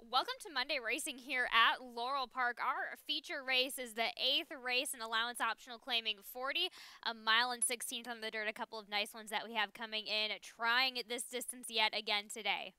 Welcome to Monday Racing here at Laurel Park. Our feature race is the eighth race and allowance optional claiming 40, a mile and 16th on the dirt. A couple of nice ones that we have coming in, trying this distance yet again today.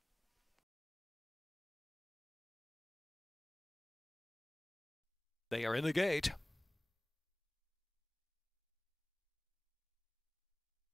They are in the gate.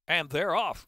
And they're off.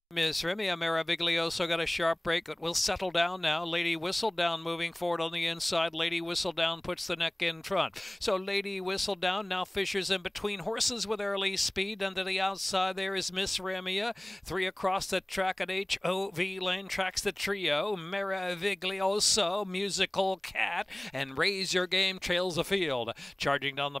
Miss Remia Meraviglioso got a sharp break, but will settle down now. Lady Whistledown moving forward on the inside. Lady Whistledown puts the neck in front. So Lady Whistledown now Fisher's in between horses with early speed. And to the outside there is Miss Remia. Three across the track at HOV lane tracks the trio. Meraviglioso, Musical Cat, and Raise Your Game trails the field. Charging down the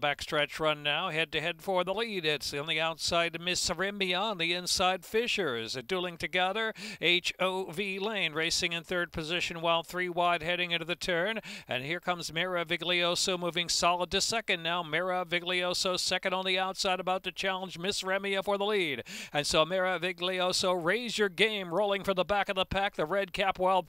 backstretch run now, head to head for the lead. It's on the outside to Miss Remia, on the inside Fisher's together. HOV Lane racing in third position while three wide heading into the turn. And here comes Meraviglioso moving solid to second now. Meraviglioso second on the outside about to challenge Miss Remia for the lead. And so Meraviglioso raise your game rolling for the back of the pack. The red cap wild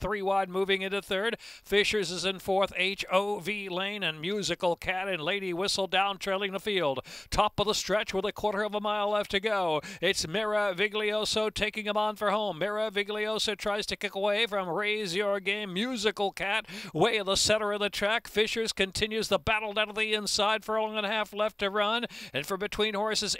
three wide moving into third. Fishers is in fourth. HOV Lane and Musical Cat and Lady Whistledown trailing the field. Top of the stretch with a quarter of a mile left to go. It's Meraviglioso taking him on for home. Meraviglioso tries to kick away from Raise Your Game. Musical Cat way in the center of the track. Fishers continues the battle down to the inside. Furlong and a half left to run. And for between horses,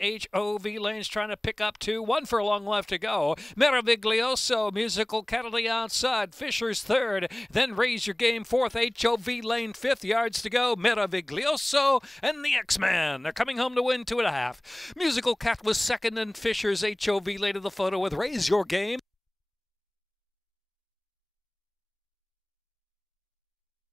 HOV Lane's trying to pick up two. One furlong left to go. Meraviglioso, Musical Cat on the outside. Fishers third. Then Raise Your Game fourth. HOV Lane fifth. Yards to go. Meraviglioso and the X-Man. They're coming home to win two and a half. Musical Cat was second and Fishers HOV later the photo with Raise your game.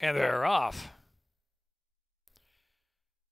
And they're off.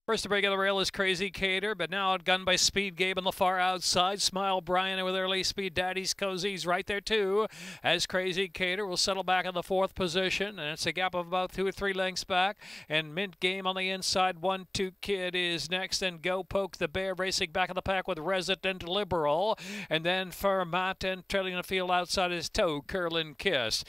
First to break of the rail is Crazy Cater, but now outgunned by Speed Game on the far outside. Smile Brian with early speed. Daddy's Cozy's right there too. As Crazy Cater will settle back in the fourth position, and it's a gap of about two or three lengths back. And Mint Game on the inside. One Two Kid is next, and Go Poke the Bear racing back in the pack with Resident Liberal, and then Fermat and trailing the field outside is Toe Curlin Kiss.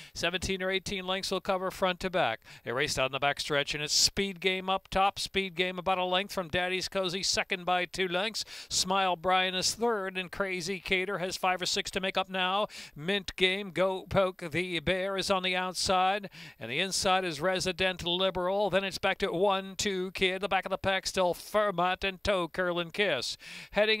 17 or 18 lengths will cover front to back. They race down the back stretch, and it's Speed Game up top. Speed Game about a length from Daddy's Cozy, second by two lengths. Smile Brian is third, and Crazy Cater has five or six to make up now. Mint Game, Go Poke the Bear is on the outside, and the inside is Resident Liberal. Then it's back to one, two Kid. The back of the pack still Fermat and Toe Curlin Kiss. Heading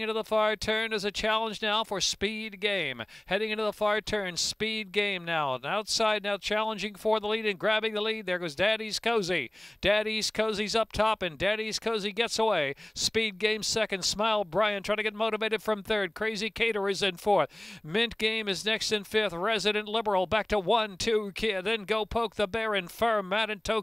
into the far turn is a challenge now for Speed Game. Heading into the far turn, Speed Game now. Outside now challenging for the lead and grabbing the lead. There goes Daddy's Cozy. Daddy's Cozy's up top, and Daddy's Cozy gets away. Speed Game second. Smile Brian trying to get motivated from third. Crazy Cater is in fourth. Mint Game is next in fifth. Resident Liberal back to one, two, kid. Then go poke the bear and Fermat and Toe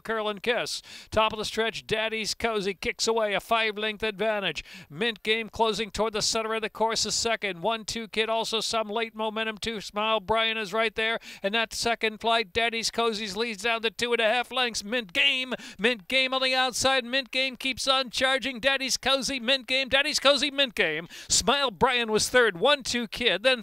Curlin Kiss. Top of the stretch, Daddy's Cozy kicks away a five length advantage. Mint Game closing toward the center of the course is second. One, two, kid. Also some late momentum to Smile Brian is right there. And that second flight, Daddy's Cozy's leads down to two and a half lengths. Mint Game. Mint Game on the outside. Mint Game keeps on charging. Daddy's Cozy. Mint Game. Daddy's Cozy. Mint Game. Smile Brian was third. One, two, kid. Then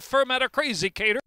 Fermat a Crazy Cater.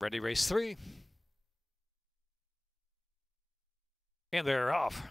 Ready, race three. And they're off.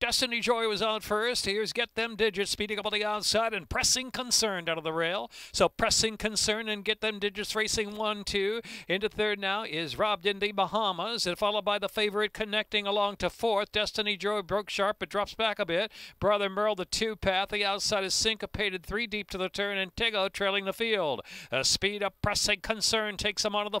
Destiny Joy was on first. Here's Get Them Digits speeding up on the outside and Pressing Concern out of the rail. So Pressing Concern and Get Them Digits racing one, two. Into third now is Robbed in the Bahamas and followed by the favorite connecting along to fourth. Destiny Joy broke sharp but drops back a bit. Brother Merle the two path. The outside is syncopated three deep to the turn and Tego trailing the field. A speed up Pressing Concern takes them onto the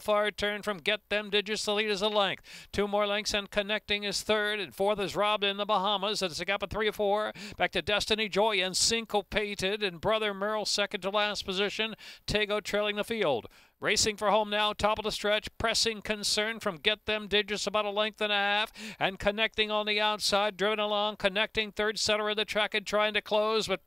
far turn from Get Them Digits. The lead is a length. Two more lengths and connecting is third and fourth is Robbed in the Bahamas. It's a gap of three or four. Back to Destiny Joy and Syncopated and Brother Merle second to last position. Tego trailing the field. Racing for home now, top of the stretch, pressing concern from Get Them Digits about a length and a half, and connecting on the outside, driven along, connecting third center of the track and trying to close, but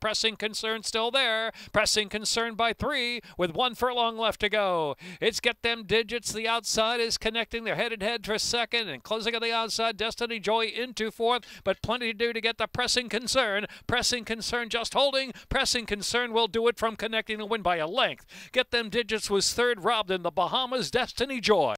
pressing concern still there. Pressing concern by three, with one furlong left to go. It's Get Them Digits, the outside is connecting, they're headed head for second, and closing on the outside, Destiny Joy into fourth, but plenty to do to get the pressing concern. Pressing concern just holding, pressing concern will do it from connecting to win by a length. Get Them Digits was third robbed in the Bahamas Destiny Joy.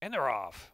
And they're off.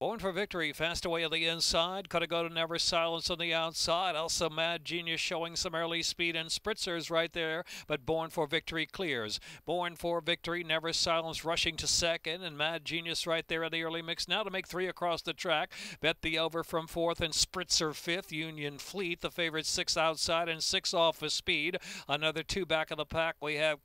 Born for victory, fast away on the inside. Could have go to Never Silence on the outside. Also, Mad Genius showing some early speed and spritzers right there. But Born for victory clears. Born for victory, Never Silence rushing to second. And Mad Genius right there in the early mix. Now to make three across the track. Bet the over from fourth and Spritzer fifth. Union Fleet, the favorite six outside and six off of speed. Another two back of the pack. We have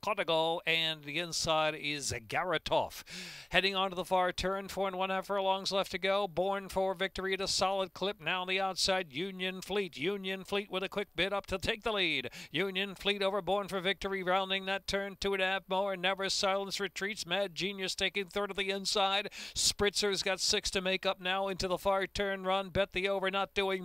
Kotago and the inside is Garatov. Heading on to the far turn. Four and one half furlongs left to go Born for victory at a solid clip. Now on the outside, Union Fleet. Union Fleet with a quick bid up to take the lead. Union Fleet over Born for victory, rounding that turn two and a half more. Never Silence retreats. Mad Genius taking third of the inside. Spritzer's got six to make up now into the far turn run. Bet the over, not doing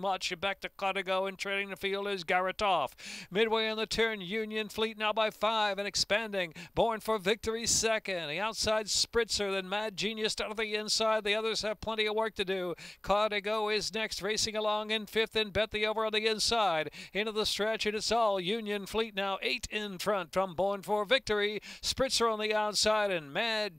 much. Back to Cotago and treading the field is Garatov. Midway on the turn, Union Fleet now by five and expanding. Born for victory second. The outside Spritzer, then Mad Genius out of the inside. The others have plenty of of work to do. Cardigo is next, racing along in fifth, and bet the over on the inside. Into the stretch, and it's all Union Fleet now eight in front from Born for Victory. Spritzer on the outside, and Mad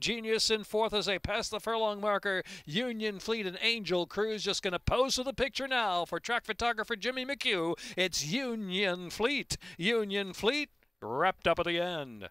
Genius in fourth as they pass the furlong marker. Union Fleet and Angel Cruz just going to pose for the picture now for track photographer Jimmy McCue. It's Union Fleet. Union Fleet wrapped up at the end.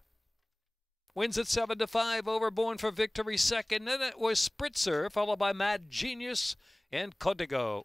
Wins at 7 to 5 over Born for Victory second. Then it was Spritzer, followed by Mad Genius and Codigo.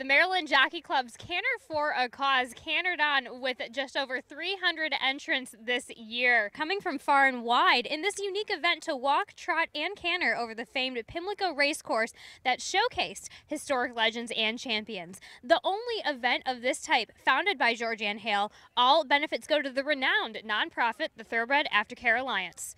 The Maryland Jockey Club's Canter for a Cause cantered on with just over 300 entrants this year, coming from far and wide in this unique event to walk, trot, and canter over the famed Pimlico Racecourse that showcased historic legends and champions. The only event of this type founded by Georgianne Hale, all benefits go to the renowned nonprofit, the Thoroughbred Aftercare Alliance.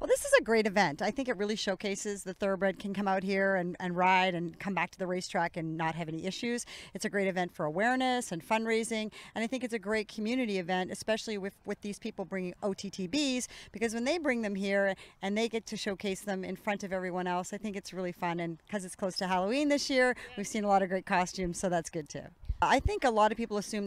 Well, this is a great event. I think it really showcases the thoroughbred can come out here and, and ride and come back to the racetrack and not have any issues. It's a great event for awareness and fundraising, and I think it's a great community event, especially with, with these people bringing OTTBs, because when they bring them here and they get to showcase them in front of everyone else, I think it's really fun. And because it's close to Halloween this year, we've seen a lot of great costumes, so that's good too. I think a lot of people assume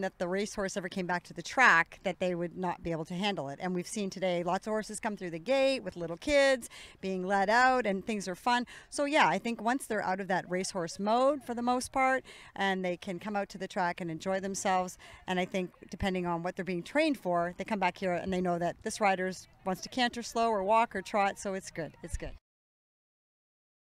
that the racehorse ever came back to the track that they would not be able to handle it. And we've seen today lots of horses come through the gate with little kids being let out and things are fun. So yeah, I think once they're out of that racehorse mode for the most part and they can come out to the track and enjoy themselves and I think depending on what they're being trained for, they come back here and they know that this rider wants to canter slow or walk or trot, so it's good. It's good.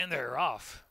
And they're off.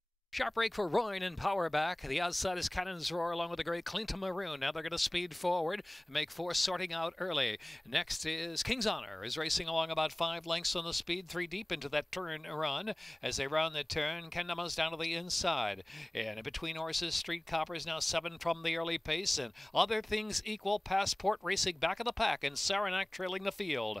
Sharp break for Royne and power back. The outside is Cannon's Roar along with the great Clinton Maroon. Now they're going to speed forward and make four sorting out early. Next is King's Honor is racing along about five lengths on the speed, three deep into that turn run. As they round the turn, Kendama's down to the inside. And between horses, Street Coppers now seven from the early pace. And other things equal, Passport racing back of the pack and Saranac trailing the field.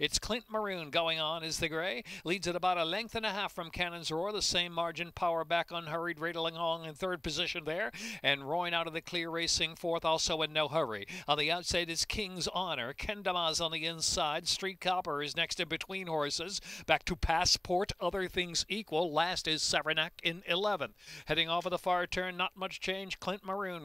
It's Clint Maroon going on as the gray. Leads at about a length and a half from Cannon's Roar. The same margin power back on her hurried right along in third position there. And Royan out of the clear racing fourth, also in no hurry. On the outside is King's Honor. Kendama's on the inside. Street Copper is next in between horses. Back to Passport, other things equal. Last is Saranac in 11th. Heading off of the far turn, not much change. Clint Maroon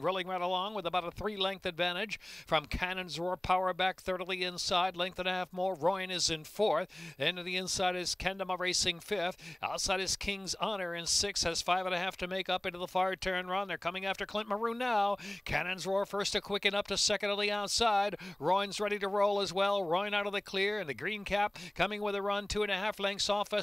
rolling right along with about a three length advantage from Cannon's Roar Power back third of the inside. Length and a half more. Royan is in fourth. Then to the inside is Kendama racing fifth. Outside is King's Honor in sixth. Has five and a half to make up into the far turn run. They're coming after Clint Maroon now. Cannon's Roar first to quicken up to second on the outside. Royan's ready to roll as well. Royan out of the clear and the green cap coming with a run two and a half lengths off a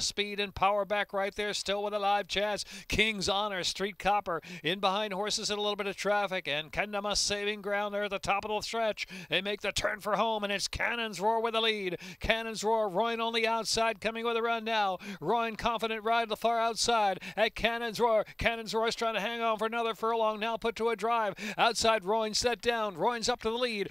speed and power back right there still with a live chance. King's Honor, Street Copper in behind horses in a little bit of traffic and Kendama saving ground there at the top of the stretch. They make the turn for home and it's Cannon's Roar with the lead. Cannon's Roar, Royan on the outside coming with a run now. Royan confident ride the far outside at Cannon's Roar. Cannon's is trying to hang on for another furlong now put to a drive. Outside Royan set down. Royan's up to the lead.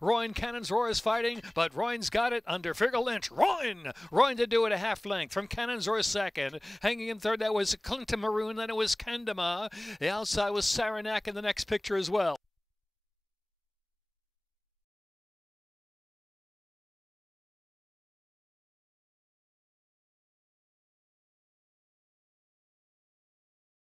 Royan Cannon's is fighting, but Royan's got it under Feargal Lynch. Royan! Royan to do it a half length from Cannon's Roar second. Hanging in third, that was Clinton Maroon, then it was Kendama. The outside was Saranac in the next picture as well.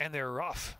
And they're off.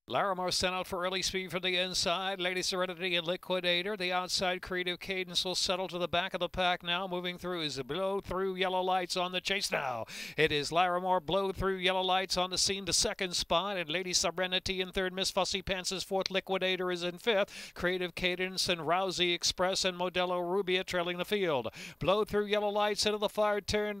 Larimore sent out for early speed from the inside. Lady Serenity and Liquidator. The outside Creative Cadence will settle to the back of the pack now. Moving through is Blow Through Yellow Lights on the chase now. It is Larimore Blow Through Yellow Lights on the scene, the second spot. And Lady Serenity in third. Miss Fussy Pants is fourth. Liquidator is in fifth. Creative Cadence and Rousey Express and Modelo Rubia trailing the field. Blow Through Yellow Lights into the far turn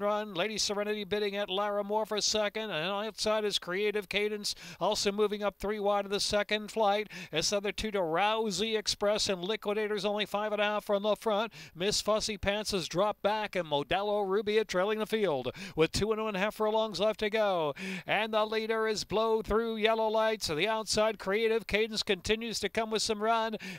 run. Lady Serenity bidding at Larimore for second. And outside is Creative Cadence also moving up three wide of the second flight. It's other two to Rousey Express and Liquidators only five and a half from the front. Miss Fussy Pants has dropped back and Modelo Rubia trailing the field with two and one half furlongs left to go. And the leader is Blow Through Yellow Lights. The outside Creative Cadence continues to come with some run.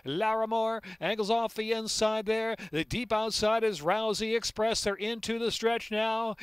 Larimore angles off the inside there. The deep outside is Rousey Express. They're into the stretch now.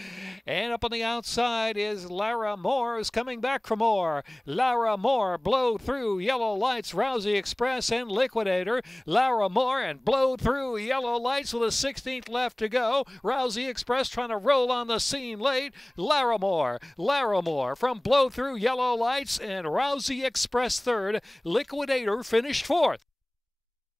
And up on the outside is Larimore is coming back for more. Lara Moore blow through yellow lights, Rousey Express and Liquidator. Larimore and blow through yellow lights with a 16th left to go. Rousey Express trying to roll on the scene late. Larimore, Larimore from blow through yellow lights and Rousey Express third. Liquidator finished fourth.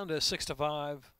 Down to six to five.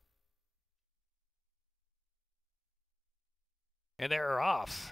And they're off.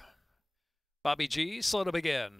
Bobby G, slow to begin.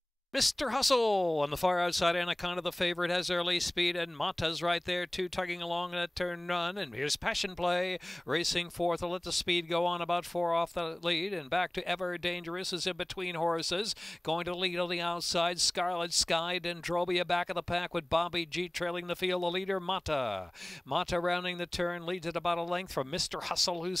Mr. Hustle on the far outside. Anaconda, the favorite, has early speed, and Mata's right there too, tugging along that turn run. And here's Passion Play racing fourth. Will let the speed go on about four off the lead, and back to Ever Dangerous is in between horses. Going to lead on the outside. Scarlet Sky, Dendrobia back of the pack with Bobby G trailing the field. The leader Mata. Mata rounding the turn leads at about a length from Mr. Hustle, who's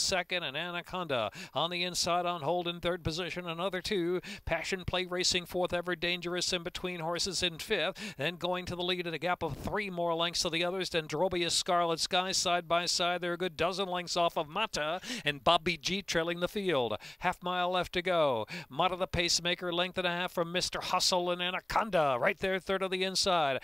second, and Anaconda on the inside on hold in third position. Another two. Passion Play racing fourth. Ever Dangerous dangerous in between horses in fifth. Then going to the lead at a gap of three more lengths to the others. Dendrobius Scarlet Sky side by side. They're a good dozen lengths off of Mata and Bobby G trailing the field. Half mile left to go. Mata the pacemaker, length and a half from Mr. Hustle and Anaconda. Right there, third of the inside.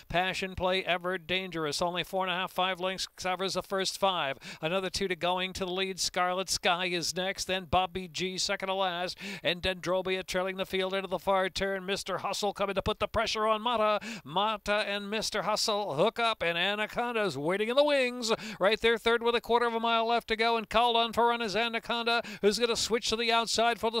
Passion Play ever dangerous. Only four and a half, five lengths covers the first five. Another two to going to the lead. Scarlet Sky is next. Then Bobby G second to last. And Dendrobia trailing the field into the far turn. Mr. Hustle Hustle coming to put the pressure on Mata. Mata and Mr. Hustle hook up, and Anaconda's waiting in the wings. Right there, third with a quarter of a mile left to go, and called on for run is Anaconda, who's going to switch to the outside for the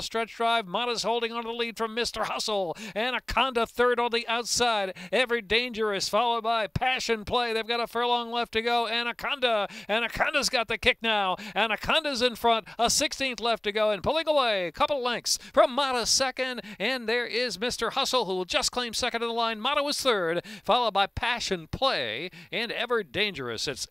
stretch drive. Mata's holding on to the lead from Mr. Hustle. Anaconda third on the outside. Ever Dangerous followed by Passion Play. They've got a furlong left to go. Anaconda. Anaconda's got the kick now. Anaconda's in front. A 16th left to go and pulling away. A couple lengths from Mata second. And there is Mr. Hustle who will just claim second in the line. Mata is third, followed by Passion Play and Ever Dangerous. It's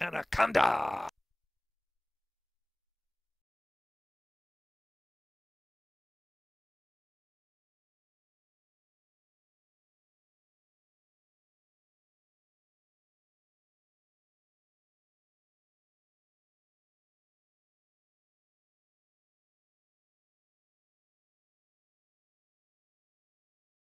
Anaconda.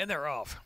And they're off.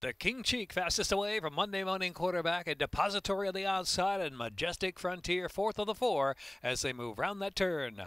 The King Cheek fastest away from Monday morning quarterback and depository on the outside and Majestic Frontier fourth of the four as they move round that turn.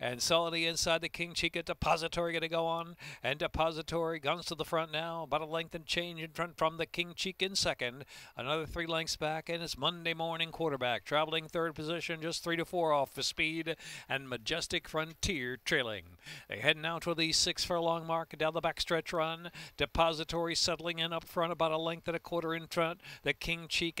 And solidly inside the King Chica Depository going to go on. And Depository guns to the front now. About a length and change in front from the King Cheek in second. Another three lengths back. And it's Monday morning quarterback. Traveling third position, just three to four off for speed. And Majestic Frontier trailing. They head now to the six furlong mark down the backstretch run. Depository settling in up front about a length and a quarter in front. The King Cheek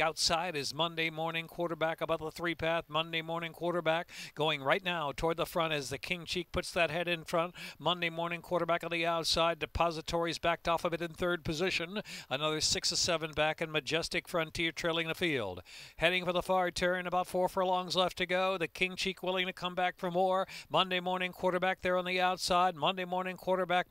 outside is Monday morning quarterback about the three path. Monday morning quarterback going right now toward the front as the King Cheek puts that head in front. Monday morning quarterback on the outside. Depositories backed off of it in third position. Another six or seven back and Majestic Frontier trailing the field. Heading for the far turn, about four furlongs left to go. The King Cheek willing to come back for more. Monday morning quarterback there on the outside. Monday morning quarterback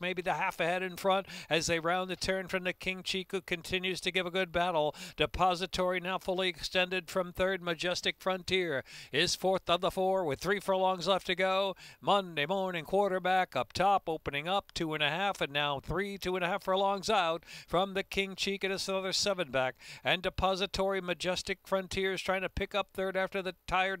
maybe the half ahead in front as they round the turn from the King Cheek who continues to give a good battle. Depository now fully extended from third. Majestic Frontier is fourth of the four with three furlongs left to go. Monday morning quarterback up top, opening up two and a half, and now three, two and a half furlongs out from the King Cheek. And it's another seven back. And Depository Majestic Frontiers trying to pick up third after the tired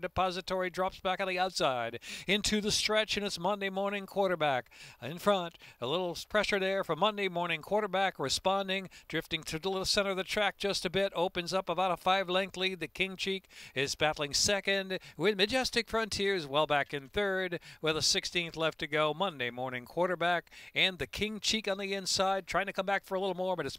Depository drops back on the outside into the stretch, and it's Monday morning quarterback in front. A little pressure there for Monday morning quarterback responding, drifting to the center of the track just a bit, opens up about a five length lead. The King Cheek is battling second with Majestic Frontiers well back in third with a 16th left to go. Monday morning quarterback and the King Cheek on the inside trying to come back for a little more, but it's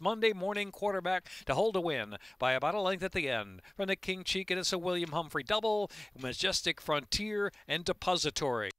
Monday morning quarterback to hold a win by about a length at the end from the King Cheek. And it's a William Humphrey double, Majestic Frontier and Depository.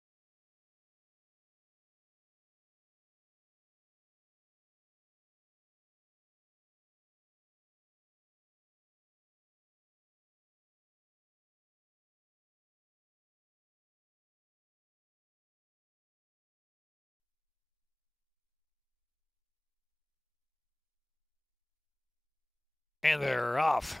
And they're off.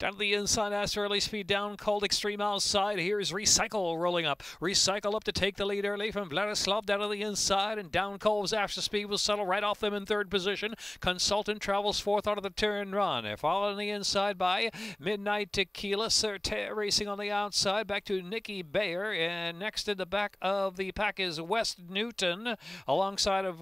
Down to the inside, as early speed down, cold extreme outside. Here's Recycle rolling up. Recycle up to take the lead early from Vladislav down to the inside, and down Cole's after speed will settle right off them in third position. Consultant travels fourth out of the turn run. They're following the inside by Midnight Tequila. Certain racing on the outside, back to Nikki Bayer, and next in the back of the pack is West Newton, alongside of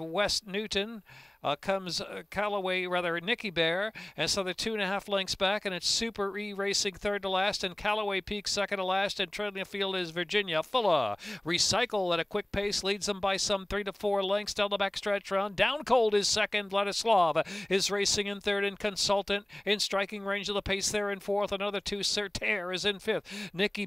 West Newton uh, comes uh, Callaway, rather Nicky Bear, and so they're two and a half lengths back, and it's Super E Racing third to last, and Callaway Peak second to last, and trailing field is Virginia Fulla. Recycle at a quick pace leads them by some three to four lengths down the backstretch run. Down Cold is second. Vladislav is racing in third, and Consultant in striking range of the pace there in fourth. Another two. Certer is in fifth. Nicky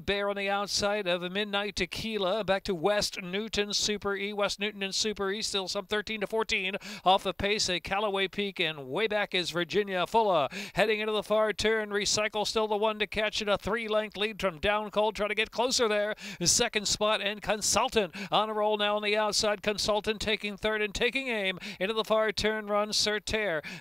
Bear on the outside of Midnight Tequila. Back to West Newton Super E. West Newton and Super E still some 13 to 14 off the pace at Callaway Peak, and way back is Virginia Fulla. Heading into the far turn, Recycle still the one to catch it. A three-length lead from Down Cold, trying to get closer there. Second spot, and Consultant on a roll now on the outside. Consultant taking third and taking aim into the far turn run. Certer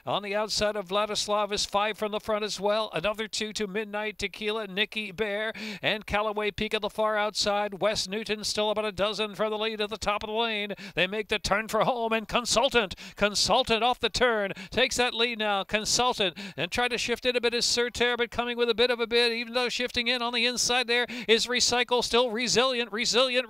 on the outside of Vladislav is five from the front as well. Another two to Midnight Tequila, Nikki Bear, and Callaway Peak at the far outside. West Newton still about a dozen for the lead at the top of the lane. They make the turn for home, and Consultant, Consultant off the turn takes that lead now. Consultant and try to shift it a bit is Certer, but coming with a bit of a bit, even though shifting in on the inside there is Recycle, still resilient, resilient,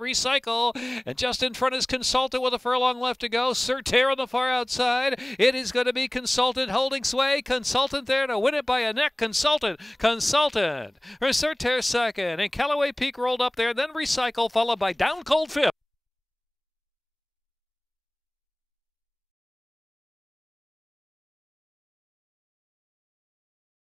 Recycle. And just in front is Consultant with a furlong left to go. Sir Certer on the far outside. It is going to be Consultant holding sway. Consultant there to win it by a neck. Consultant, Consultant. Certer second, and Callaway Peak rolled up there. Then Recycle followed by Down Cold fifth.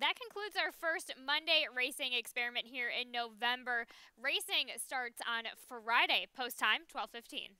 That concludes our first Monday racing experiment here in November. Racing starts on Friday, post time 12:15.